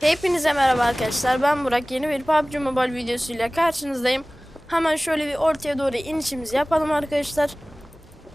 Hepinize merhaba arkadaşlar. Ben Burak. Yeni bir PUBG Mobile videosuyla karşınızdayım. Hemen şöyle bir ortaya doğru inişimizi yapalım arkadaşlar.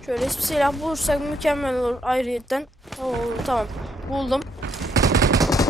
Şöyle bir silah bulursak mükemmel olur ayrıyetten. Oo, tamam. Buldum.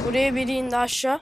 Buraya biri indi aşağı.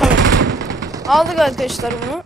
Tamam. Aldık arkadaşlar bunu.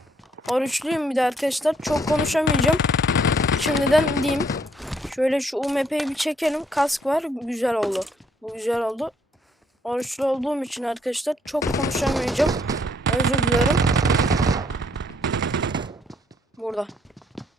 Oruçluyum bir de arkadaşlar. Çok konuşamayacağım. Şimdiden diyeyim. Şöyle şu UMP'yi bir çekelim. Kask var. Güzel oldu. Bu güzel oldu. Oruçlu olduğum için arkadaşlar çok konuşamayacağım. Özür dilerim. Burada.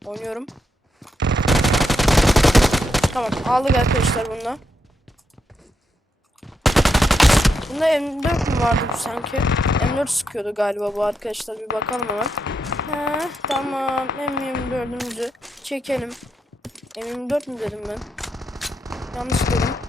Oynuyorum. Tamam aldık arkadaşlar bunu. Bunda M4 mü vardı sanki? M4 sıkıyordu galiba bu arkadaşlar. Bir bakalım hemen. He, tamam. M24'ümüzü çekelim. M24 mü dedim ben? Yanlış dedim.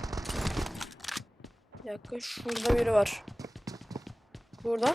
Bir dakika şurada biri var. Burada.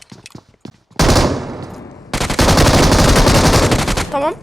Tamam.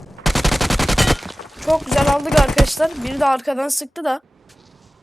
Çok güzel aldık arkadaşlar. Biri de arkadan sıktı da.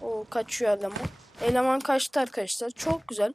O kaçıyor eleman. Eleman kaçtı arkadaşlar. Çok güzel.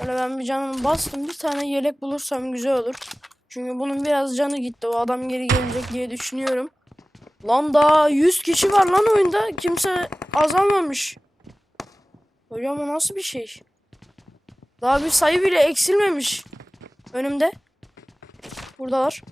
Böyle ben bir canımı bastım. Bir tane yelek bulursam güzel olur. Çünkü bunun biraz canı gitti. O adam geri gelecek diye düşünüyorum. Lan daha 100 kişi var lan oyunda. Kimse azalmamış. Hocam o nasıl bir şey? Daha bir sayı bile eksilmemiş. Önümde. Buradalar.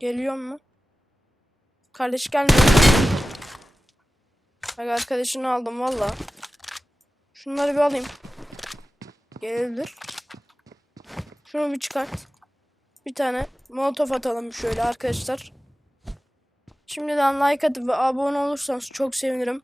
Geliyor mu? Kardeş gelmiyor. Bak arkadaşını aldım valla. Şunları bir alayım. Gelebilir. Şunu bir çıkart. Bir tane molotof atalım şöyle arkadaşlar. Şimdiden like atıp ve abone olursanız çok sevinirim.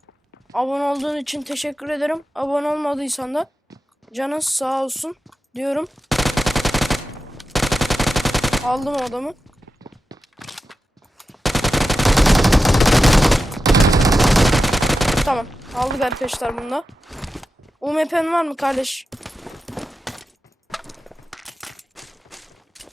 Abone olduğun için teşekkür ederim. Abone olmadıysan da canın sağ olsun diyorum. Aldım adamı. Tamam. Aldık arkadaşlar bunda. UMP'n var mı kardeş?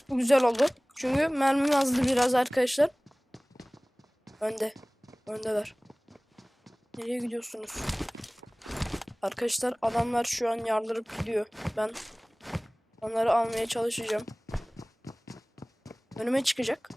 Bu güzel oldu. Çünkü mermim azdı biraz arkadaşlar. Önde. Öndeler. Nereye gidiyorsunuz? Arkadaşlar adamlar şu an yardırıp gidiyor. Ben onları almaya çalışacağım. Önüme çıkacak.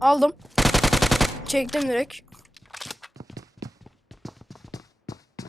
Aldım. Çektim direkt.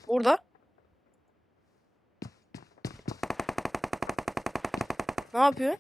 Burada. Ne yapıyor?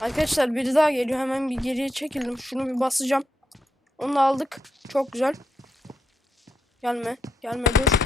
Arkadaşlar biri daha geliyor. Hemen bir geriye çekildim. Şunu bir basacağım. Onu aldık. Çok güzel. Gelme. Gelme dur.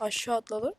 Aşağı atladı.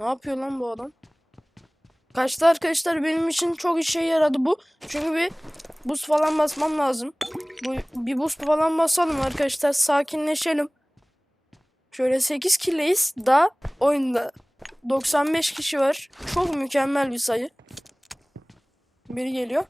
Ne yapıyor lan bu adam? Kaçtı arkadaşlar benim için çok işe yaradı bu. Çünkü bir boost falan basmam lazım. Bir boost falan basalım arkadaşlar. Sakinleşelim. Şöyle 8 killeyiz. Daha oyunda 95 kişi var. Çok mükemmel bir sayı. Biri geliyor.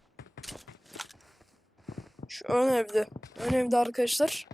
Şu ön evde. Ön evde arkadaşlar.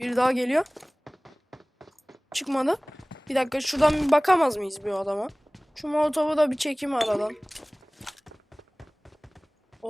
Bir daha geliyor. Çıkmadı. Bir dakika şuradan bir bakamaz mıyız bir adama? Şu molotofu da bir çekeyim aradan. Oo,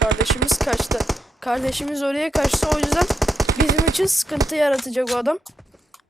kardeşimiz kaçtı. Kardeşimiz oraya kaçtı o yüzden bizim için sıkıntı yaratacak o adam.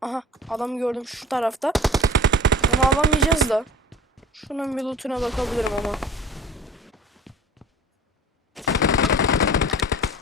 Aha adam gördüm şu tarafta. Onu alamayacağız da. Şunun bir lootuna bakabilirim ama.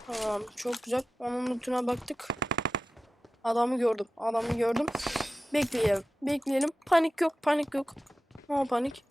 Tamam çok güzel. Onun lootuna baktık. Adamı gördüm. Adamı gördüm. Bekleyelim. Bekleyelim. Panik yok. Panik yok. No panik.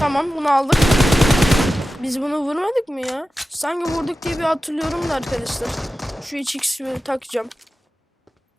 Tamam bunu aldık. Biz bunu vurmadık mı ya? Sanki vurduk diye bir hatırlıyorum da arkadaşlar. Şu 3x'i takacağım.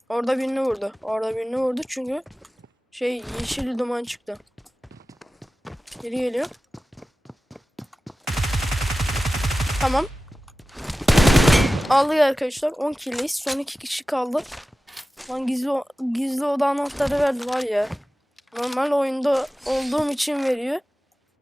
Orada birini vurdu. Orada birini vurdu çünkü şey yeşil duman çıktı. Geri geliyor. Tamam. Aldık arkadaşlar. 10 killeyiz. Son 2 kişi kaldı. Lan gizli gizli oda anahtarı verdi var ya. Normal oyunda olduğum için veriyor.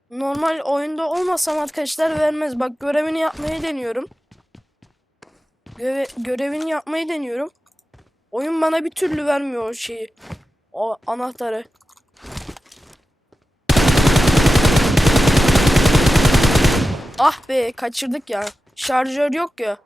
Normal oyunda olmasam arkadaşlar vermez. Bak görevini yapmayı deniyorum. göre görevini yapmayı deniyorum. Oyun bana bir türlü vermiyor o şeyi. O anahtarı. Ah be kaçırdık ya. Şarjör yok ya.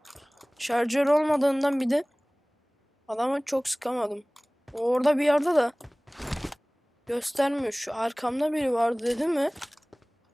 Şarjör olmadığından bir de adamı çok sıkamadım. Orada bir yerde de göstermiyor. Şu arkamda biri vardı dedi mi?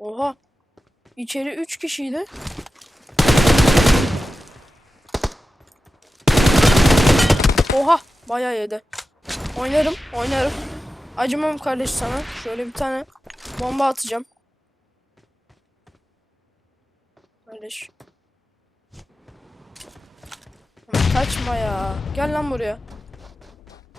Oha. İçeri 3 kişiydi. Oha bayağı yedi. Oynarım oynarım. Acımam kardeş sana. Şöyle bir tane bomba atacağım. Kardeş. Kaçma ya. Gel lan buraya.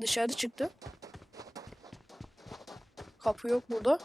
Dışarı çıktı. Kapı yok burada.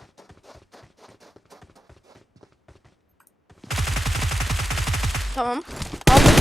Tamam. Aldım.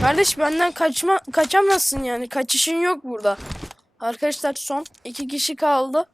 Kardeş benden kaçma kaçamazsın yani. Kaçışın yok burada. Arkadaşlar son iki kişi kaldı.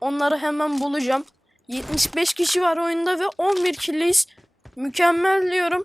Onları hemen bulacağım. 75 kişi var oyunda ve 11 killeyiz. Mükemmel diyorum.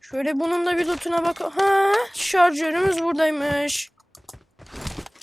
Şöyle bunun da bir lootuna bak. Ha, şarjörümüz buradaymış.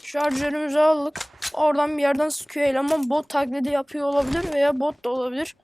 Şarjörümüzü aldık. Oradan bir yerden sıkıyor eleman. Bot taklidi yapıyor olabilir veya bot da olabilir.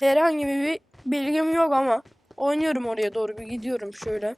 Herhangi bir bilgim yok ama oynuyorum oraya doğru bir gidiyorum şöyle.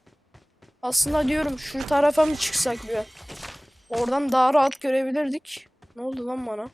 Aslında diyorum şu tarafa mı çıksak bir? Oradan daha rahat görebilirdik. Ne oldu lan bana?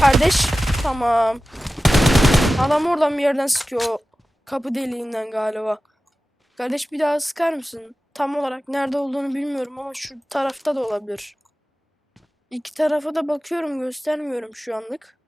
Kardeş. Tamam. Adam oradan bir yerden sıkıyor. Kapı deliğinden galiba. Kardeş bir daha sıkar mısın? Tam olarak nerede olduğunu bilmiyorum ama şu tarafta da olabilir. İki tarafa da bakıyorum göstermiyorum şu anlık.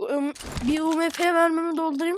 Um- Bir UMP vermemi doldurayım.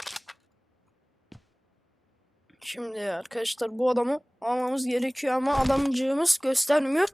Şimdi arkadaşlar bu adamı almamız gerekiyor ama adamcığımız göstermiyor.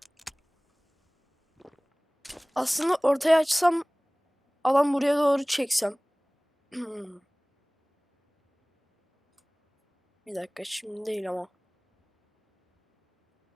Aslında ortaya açsam adam buraya doğru çeksem. Bir dakika şimdi değil ama.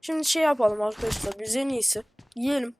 Şimdi şey yapalım arkadaşlar biz en iyisi. Yiyelim.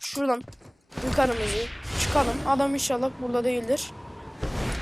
Şuradan yukarımızı çıkalım. Adam inşallah burada değildir.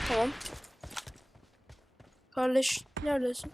Tamam. Kardeş neredesin?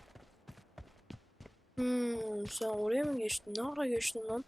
Hmm, sen oraya mı geçtin? Ne ara geçtin lan?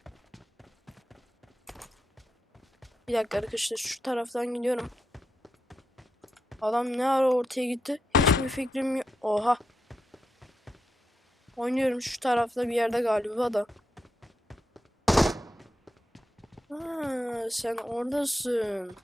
Bir dakika arkadaşlar şu taraftan gidiyorum. Adam ne ara ortaya gitti? Hiçbir fikrim yok. Oha. Oynuyorum şu tarafta bir yerde galiba da. Ha, sen oradasın.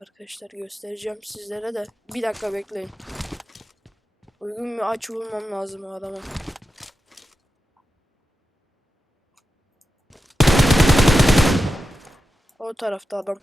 Arkadaşlar göstereceğim sizlere de. Bir dakika bekleyin. Uygun bir aç bulmam lazım o adama. O tarafta adam.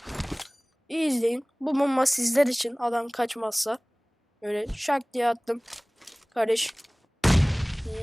İyi izleyin. Bu bomba sizler için adam kaçmazsa. Böyle şak diye attım. Kardeş.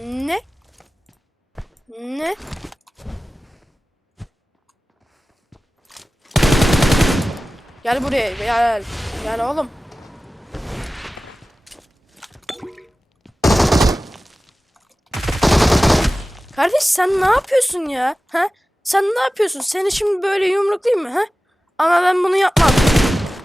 Ne? Ne? Gel buraya gel. Gel oğlum. Kardeş sen ne yapıyorsun ya? Ha? Sen ne yapıyorsun? Seni şimdi böyle yumruklayayım mı? Ha? Ama ben bunu yapmam.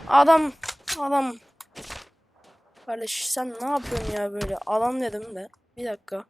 Adam adam Kardeş sen ne yapıyorsun ya böyle? Alan dedim de. Bir dakika.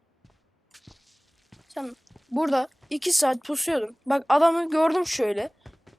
Sen burada iki saat pusuyordum. Bak adamı gördüm şöyle.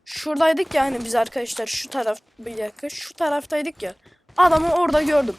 Şuradaydık ya hani biz arkadaşlar şu taraf bir dakika şu taraftaydık ya. Adamı orada gördüm.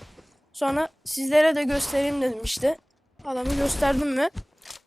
Sonra sizlere de göstereyim dedim işte. Adamı gösterdim mi?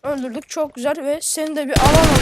Öldürdük çok güzel ve seni de bir alıyoruz.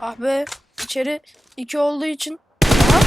Ah be içeri iki olduğu için. Aha.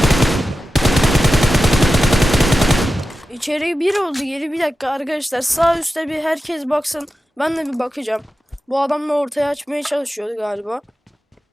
İçeri bir oldu geri bir dakika arkadaşlar sağ üstte bir herkes baksın. Ben de bir bakacağım. Bu adamla ortaya açmaya çalışıyordu galiba.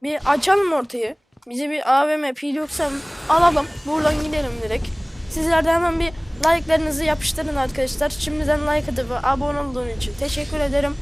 Bir açalım ortayı. Bize bir AVM P90 alalım. Buradan gidelim direkt. Sizler de hemen bir like'larınızı yapıştırın arkadaşlar. Şimdiden like atıp abone olduğun için teşekkür ederim.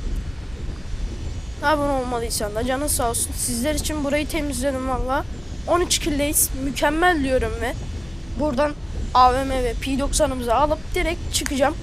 Abone olmadıysan da canın sağ olsun. Sizler için burayı temizledim valla. 13 killeyiz. Mükemmel diyorum ve buradan AVM ve P90'ımızı alıp direkt çıkacağım.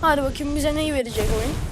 Hadi bakayım bize neyi verecek oyun.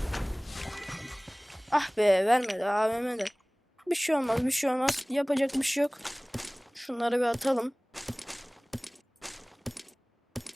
Ah be vermedi AVM de. Bir şey olmaz bir şey olmaz. Yapacak bir şey yok. Şunları bir atalım.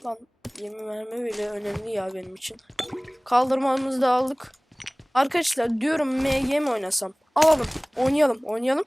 Lan 20 mermi bile önemli ya benim için. Kaldırmamızı da aldık. Arkadaşlar diyorum MG mi oynasam? Alalım. Oynayalım. Oynayalım.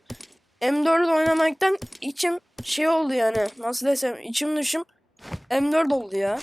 M4 oynamaktan içim şey oldu yani. Nasıl desem içim dışım M4 oldu ya.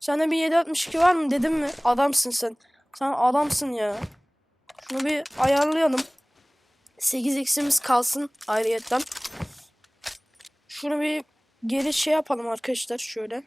Sende bir 762 var mı dedim mi? Adamsın sen. Sen adamsın ya. Şunu bir ayarlayalım. 8x'imiz kalsın ayrıyetten. Şunu bir geri şey yapalım arkadaşlar şöyle.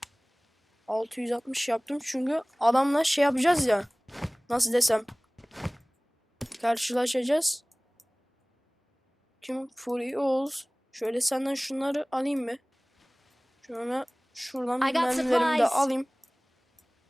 660 yaptım çünkü adamla şey yapacağız ya. Nasıl desem. Karşılaşacağız. Kim? Fury Oğuz. Şöyle senden şunları alayım mı? Şöyle şuradan mermilerimi de alayım.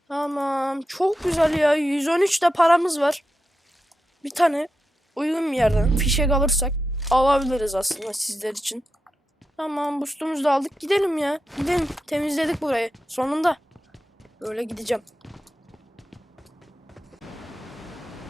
Tamam. Çok güzel ya. 113 de paramız var. Bir tane uygun bir yerden fişek alırsak alabiliriz aslında sizler için. Tamam boostumuzu da aldık. Gidelim ya. Gidelim. Temizledik burayı. Sonunda. Böyle gideceğim.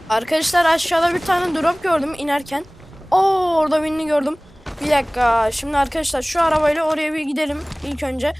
Arkadaşlar aşağıda bir tane drop gördüm inerken. Oo orada birini gördüm. Bir dakika. Şimdi arkadaşlar şu arabayla oraya bir gidelim ilk önce.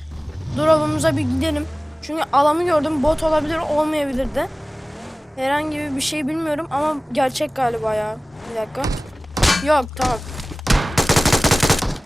Drop'umuza bir gidelim. Çünkü adamı gördüm. Bot olabilir olmayabilir de. Herhangi bir şey bilmiyorum ama gerçek galiba ya. Bir dakika. Yok tamam.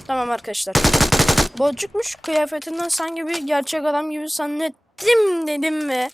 Tamam arkadaşlar. Botçukmuş kıyafetinden sanki bir gerçek adam gibi zannettim dedim mi?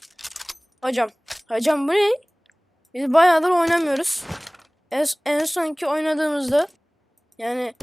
Hocam. Hocam bu ne? Biz bayağıdır oynamıyoruz. En, en sonki oynadığımızda yani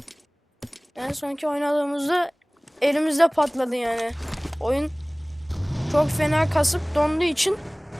en sonki oynadığımızda elimizde patladı yani. Oyun çok fena kasıp donduğu için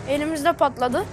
elimizde patladı.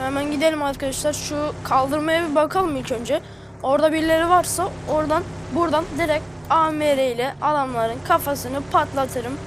Hemen gidelim arkadaşlar. Şu kaldırmaya bir bakalım ilk önce. Orada birileri varsa oradan buradan direkt AMR ile adamların kafasını patlatırım.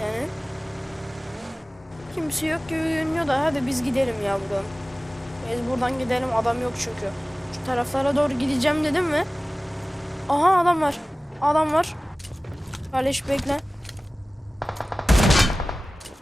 Yani kimse yok gibi görünüyor da hadi biz gidelim ya buradan. Biz buradan gidelim adam yok çünkü. Şu taraflara doğru gideceğim dedim mi? Aha adam var. Adam var. Kardeş bekle.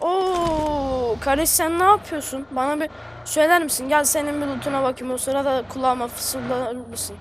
Oo, kardeş sen ne yapıyorsun? Bana bir söyler misin? Gel senin bir lootuna bakayım. O sırada kulağıma fısıldar mısın?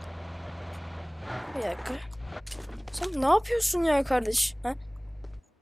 Bir dakika. Sen ne yapıyorsun ya kardeş? Ha?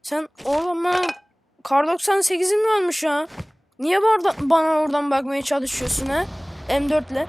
Sen oğlum bana Kar 98'in varmış ha. Niye barda, bana oradan bakmaya çalışıyorsun ha? M4 ile.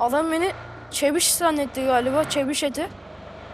Adam beni çebiş zannetti galiba. Çebiş eti.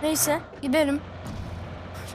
Neyse gidelim.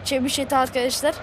Çebiş eti arkadaşlar.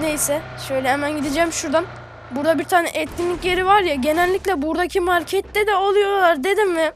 Neyse şöyle hemen gideceğim şuradan. Burada bir tane etkinlik yeri var ya genellikle buradaki markette de oluyorlar dedim mi?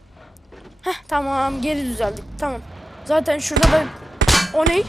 Heh tamam geri düzeldik tamam. Zaten şurada da o ne?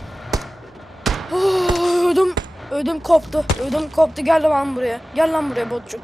Oh, ödüm ödüm koptu. Ödüm koptu gel lan buraya. Gel lan buraya botçuk.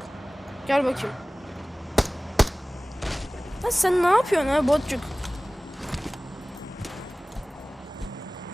Gel bakayım. Lan sen ne yapıyorsun ha botçuk?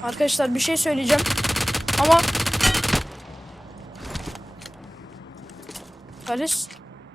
Arkadaşlar bir şey söyleyeceğim. Ama Kardeş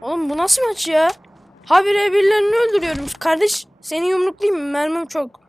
oğlum bu nasıl maç ya? Habire birilerini öldürüyorum. Kardeş seni yumruklayayım mı? Mermim çok.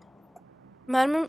Mermim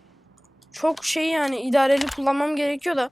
çok şey yani idareli kullanmam gerekiyor da.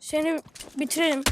Seni bitirelim.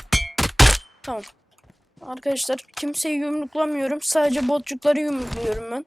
Tamam. Arkadaşlar kimseyi yumruklamıyorum. Sadece botçukları yumrukluyorum ben.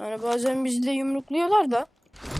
Yani bazen bizi de yumrukluyorlar da.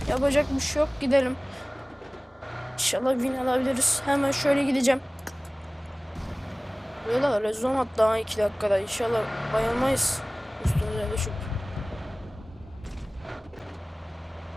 Yapacak bir şey yok. Gidelim. İnşallah win alabiliriz. Hemen şöyle gideceğim. Böyle rezon at daha 2 dakikada. İnşallah bayılmayız. Üstümüze düşüp.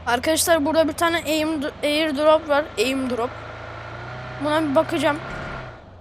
Arkadaşlar burada bir tane aim, air drop var. Aim drop. Buna bir bakacağım.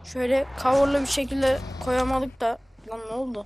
Şöyle coverlı bir şekilde koyamadık da. Lan ne oldu?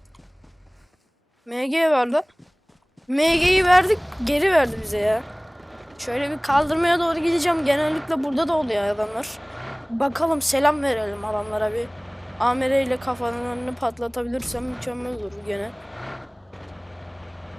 MG vardı. MG'yi verdik. Geri verdi bize ya. Şöyle bir kaldırmaya doğru gideceğim. Genellikle burada da oluyor adamlar. Bakalım selam verelim adamlara bir. Amere ile kafalarını patlatabilirsem mükemmel olur gene.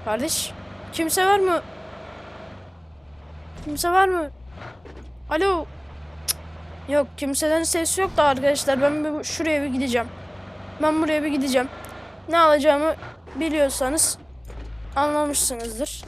Kardeş, kimse var mı? Kimse var mı? Alo. Yok, kimseden ses yok da arkadaşlar ben bir şuraya bir gideceğim. Ben buraya bir gideceğim. Ne alacağımı biliyorsanız anlamışsınızdır.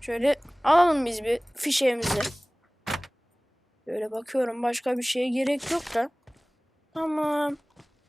Şöyle alalım biz bir fişeğimizi. Böyle bakıyorum başka bir şeye gerek yok da. Tamam.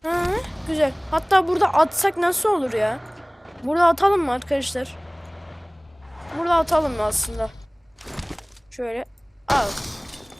Ha, güzel. Hatta burada atsak nasıl olur ya? Burada atalım mı arkadaşlar? Burada atalım mı aslında? Şöyle al.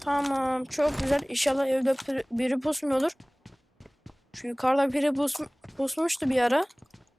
Tamam çok güzel. İnşallah evde biri pusmuyordur. Şu yukarıda biri pus pusmuştu bir ara.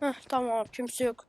Heh tamam kimse yok.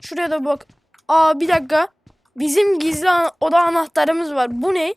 Şuraya da bak. Aa bir dakika. Bizim gizli ana- oda anahtarımız var. Bu ne?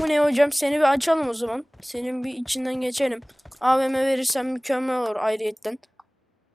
Bu ne hocam? Seni bir açalım o zaman. Senin bir içinden geçelim. AVM verirsen mükemmel olur ayrıyetten.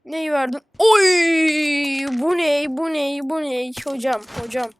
Neyi verdin? Oy! Bu ne? Bu ne? Bu ne? Hocam, hocam.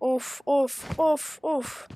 Of, of, of, of.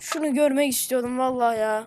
Şunu görmek istiyordum vallahi ya.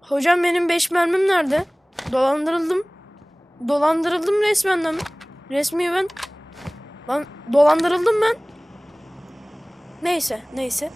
Hocam benim 5 mermim nerede? Dolandırıldım. Dolandırıldım resmen lan. Resmi ben. Lan dolandırıldım ben. Neyse, neyse.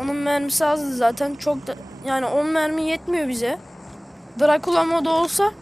Onun mermisi azdı zaten. Çok da yani 10 mermi yetmiyor bize. Dracula modu olsa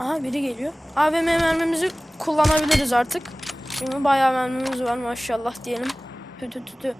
Aha biri geliyor. AVM mermimizi kullanabiliriz artık. Şimdi bayağı mermimiz var maşallah diyelim. Tü tü tü tü.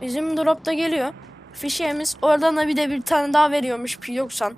Bizim dropta geliyor. Fişeğimiz. Oradan da bir de bir tane daha veriyormuş P90.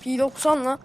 P90'la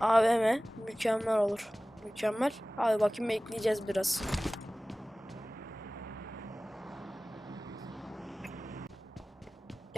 AVM mükemmel olur. Mükemmel. Hadi bakayım bekleyeceğiz biraz.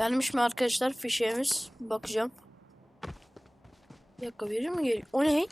Gelmiş mi arkadaşlar fişeğimiz? Bakacağım. Bir dakika biri mi geliyor? O ne?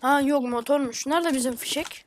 Ha yok motormuş. Nerede bizim fişek?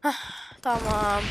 Hah tamam.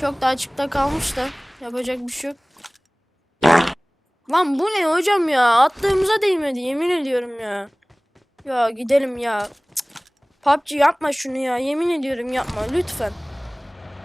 Çok da açıkta kalmış da. Yapacak bir şey yok. Lan bu ne hocam ya? Attığımıza değmedi yemin ediyorum ya. Ya gidelim ya. Cık. PUBG yapma şunu ya. Yemin ediyorum yapma lütfen.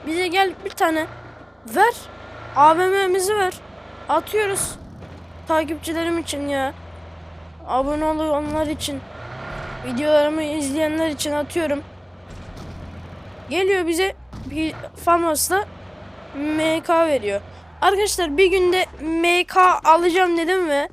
Bize gel bir tane ver. AVM'mizi ver. Atıyoruz. Takipçilerim için ya. Abone olanlar için. Videolarımı izleyenler için atıyorum. Geliyor bize bir Famos'la MK veriyor. Arkadaşlar bir günde MK alacağım dedim ve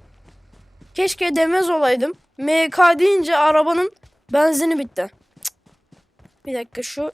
keşke demez olaydım. MK deyince arabanın benzini bitti. Cık. Bir dakika şu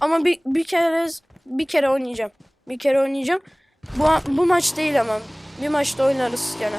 ama bir, bir kere bir kere oynayacağım. Bir kere oynayacağım. Bu bu maç değil ama bir maçta oynarız gene.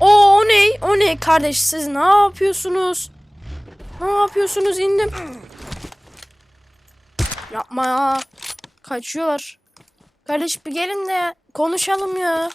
O o ne? O ne kardeş siz ne yapıyorsunuz? Ne yapıyorsunuz indim. Yapma ya. Kaçıyorlar. Kardeş bir gelin de konuşalım ya.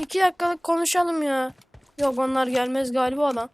İki dakikalık konuşalım ya. Yok onlar gelmez galiba da.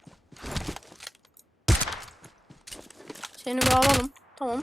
Seni bir alalım. Tamam.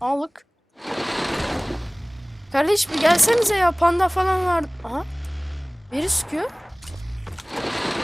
Aldık. Kardeş bir gelsenize ya panda falan var. Aha. Biri sıkıyor.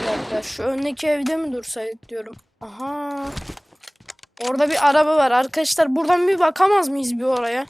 Bir dakika şu öndeki evde mi dursaydık diyorum. Aha. Orada bir araba var. Arkadaşlar buradan bir bakamaz mıyız bir oraya?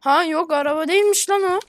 Ha yok araba değilmiş lan o.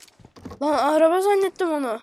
Lan araba zannettim onu.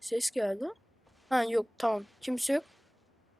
Ses geldi. Ha yok tamam kimse yok.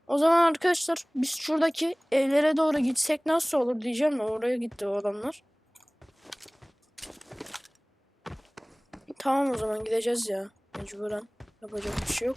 O zaman arkadaşlar biz şuradaki evlere doğru gitsek nasıl olur diyeceğim de oraya gitti o adamlar. Tamam o zaman gideceğiz ya. Mecburen. Yapacak bir şey yok.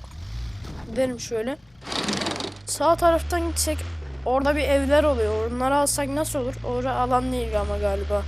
Gidelim şöyle. Sağ taraftan gitsek orada bir evler oluyor. Onları alsak nasıl olur? Orada alan değil ama galiba.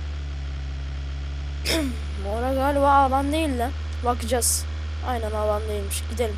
Orada galiba alan değil lan. Bakacağız. Aynen alan değilmiş. Gidelim.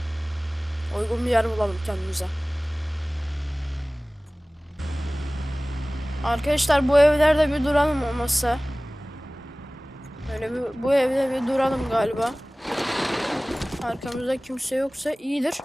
Uygun bir yer bulalım kendimize. Arkadaşlar bu evlerde bir duralım olmazsa. Böyle bir, bu evde bir duralım galiba. Arkamızda kimse yoksa iyidir.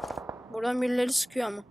Buradan birileri sıkıyor ama.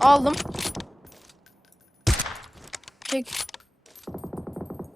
Aldım. Çek.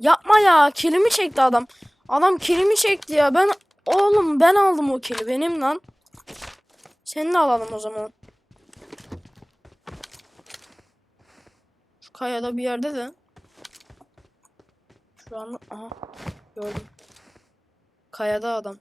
Yapma ya. Kilimi çekti adam. Adam kilimi çekti ya. Ben oğlum ben aldım o kili. Benim lan. Seni de alalım o zaman. Kayada bir yerde de. Şu an aha gördüm. Kayada adam.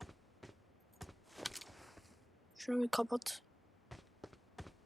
Şunu bir kapat.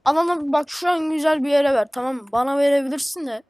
Alana bak şu an güzel bir yere ver tamam mı? Bana verebilirsin de.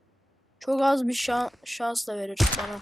Çok az bir şan şansla verir bana.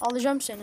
Alacağım seni.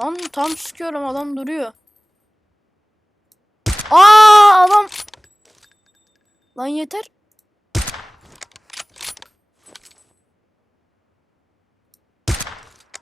Lan tam sıkıyorum adam duruyor. Aa adam. Lan yeter.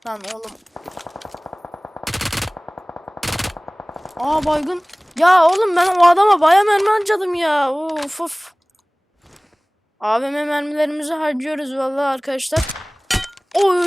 Lan oğlum. Aa baygın. Ya oğlum ben o adama baya mermi harcadım ya. Of of. AVM mermilerimizi harcıyoruz vallahi arkadaşlar. Oy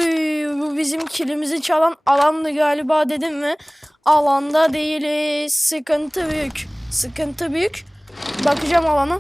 bu bizim kilimizi çalan alandı galiba dedim mi? Alanda değiliz. Sıkıntı büyük. Sıkıntı büyük. Bakacağım alana.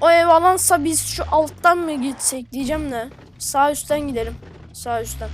O ev alansa biz şu alttan mı gitsek diyeceğim de. Sağ üstten gidelim. Sağ üstten.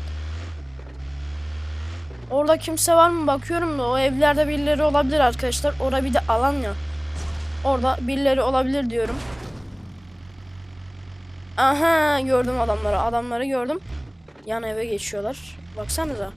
Orada kimse var mı bakıyorum da o evlerde birileri olabilir arkadaşlar. Orada bir de alan ya. Orada birileri olabilir diyorum. Aha gördüm adamları. Adamları gördüm. Yan eve geçiyorlar. Baksanıza.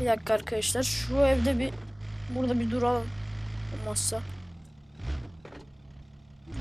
Bir dakika arkadaşlar. Şu evde bir burada bir duralım. Olmazsa.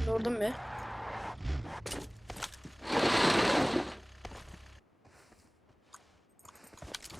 Durdum bir.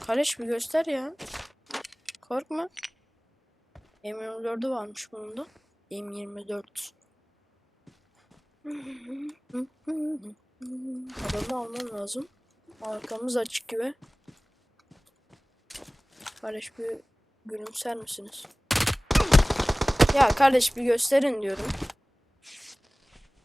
Kardeş bir göster ya. Korkma. M24'ü varmış bunun da. M24. Adamı almam lazım. Arkamız açık gibi. Kardeş bir gülümser misiniz? Ya kardeş bir gösterin diyorum.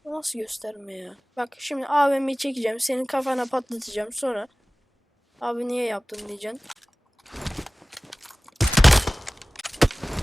Nasıl gösterme ya? Bak şimdi AVM'yi çekeceğim. Senin kafana patlatacağım. Sonra abi niye yaptın diyeceksin.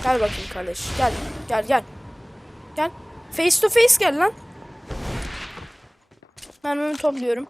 Gel bakayım kardeş. Gel. Gel gel. Gel. Face to face gel lan. Mermimi topluyorum.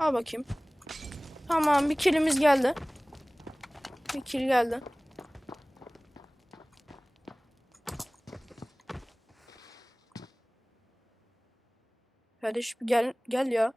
Al bakayım. Tamam bir kilimiz geldi. Bir kill geldi. Kardeş gel gel ya.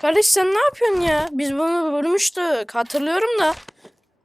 Kardeş sen ne yapıyorsun ya? Biz bunu vurmuştuk. Hatırlıyorum da.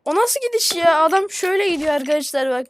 O nasıl gidiş ya? Adam şöyle gidiyor arkadaşlar bak.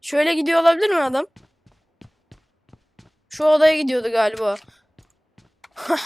Şöyle gidiyor olabilir mi adam? Şu odaya gidiyordu galiba.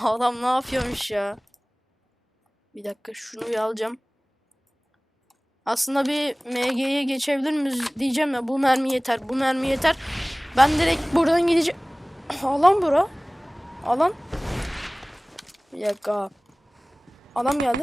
Adam ne yapıyormuş ya? Bir dakika şunu alacağım. Aslında bir MG'ye geçebilir miyiz diyeceğim ya. Bu mermi yeter. Bu mermi yeter. Ben direkt buradan gideceğim. Alan bura. Alan. Dakika. Adam geldi.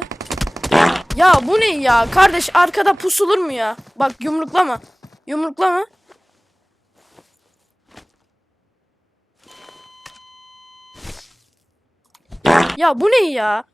Ya bu ne ya? Kardeş arkada pusulur mu ya? Bak yumruklama. Yumruklama. Ya bu ne ya?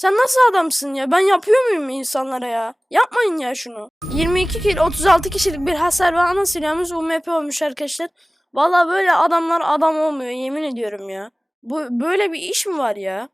Sen nasıl adamsın ya? Ben yapıyor muyum insanlara ya? Yapmayın ya şunu. 22 kill 36 kişilik bir hasar ve ana silahımız UMP olmuş arkadaşlar. Valla böyle adamlar adam olmuyor yemin ediyorum ya. Bu böyle bir iş mi var ya?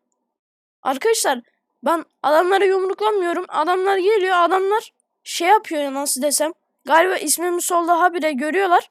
Arkadaşlar ben adamlara yumruklamıyorum. Adamlar geliyor adamlar şey yapıyor ya nasıl desem. Galiba ismimi solda habire görüyorlar.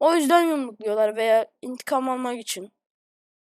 O yüzden yumrukluyorlar veya intikam almak için.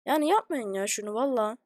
Yani yapmayın ya şunu valla.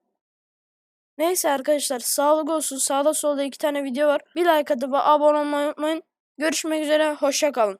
Neyse arkadaşlar sağlık olsun. Sağda solda iki tane video var. Bir like atıp abone olmayı unutmayın. Görüşmek üzere. Hoşça kalın.